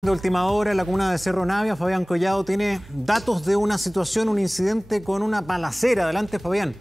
De última hora, en la comuna de Cerro Navia, Fabián Collado tiene datos de una situación, un incidente con una balacera. Adelante, Fabián.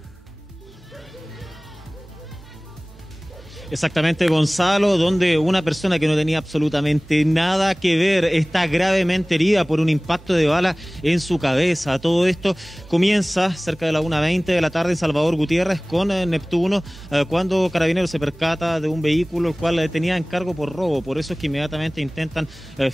Exactamente, Gonzalo, donde una persona que no tenía absolutamente nada que ver está gravemente herida por un impacto de bala en su cabeza. Todo esto comienza cerca de la 1.20 de la tarde en Salvador Gutiérrez con eh, Neptuno, eh, cuando Carabineros se percata de un vehículo el cual eh, tenía encargo por robo. Por eso es que inmediatamente intentan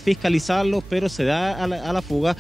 fiscalizarlo, pero se da a la, fuga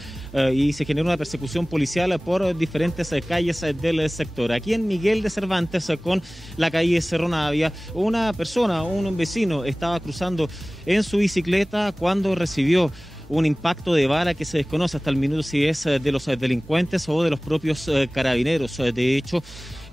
y se genera una persecución policial por diferentes calles del sector. Aquí en Miguel de Cervantes, con la calle Cerro Navia, una persona, un vecino, estaba cruzando en su bicicleta cuando recibió un impacto de bala que se desconoce hasta el minuto si es eh, de los eh, delincuentes o de los propios eh, carabineros. De hecho,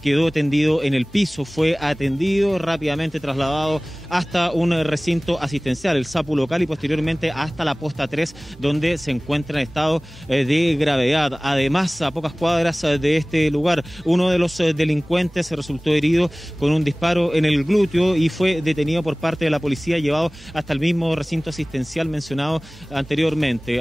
quedó tendido en el piso, fue atendido, rápidamente trasladado hasta un recinto asistencial, el SAPU local y posteriormente hasta la posta 3, donde se encuentra en estado eh, de gravedad. Además, a pocas cuadras eh, de este lugar, uno de los eh, delincuentes resultó herido con un disparo en el glúteo y fue detenido por parte de la policía, llevado hasta el mismo recinto asistencial mencionado anteriormente.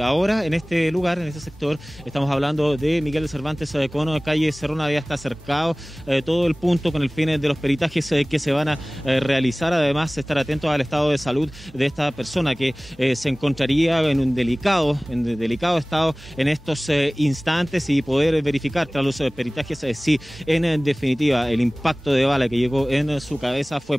Ahora, en este lugar, en este sector, estamos hablando de Miguel de Cervantes con calle Cerrona, ya está cercado eh, todo el punto con el fin de los peritajes eh, que se van a eh, realizar. Además, estar atentos al estado de salud de esta persona que se encontraría en un delicado, delicado estado en estos instantes y poder verificar tras los peritajes si en definitiva el impacto de bala que llegó en su cabeza fue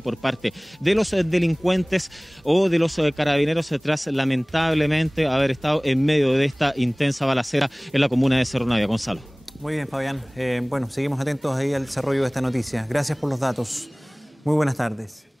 por parte de los delincuentes o de los carabineros tras lamentablemente haber estado en medio de esta intensa balacera en la comuna de Cerro Navia. Gonzalo. Muy bien, Fabián. Eh, bueno, seguimos atentos ahí al desarrollo de esta noticia. Gracias por los datos. Muy buenas tardes.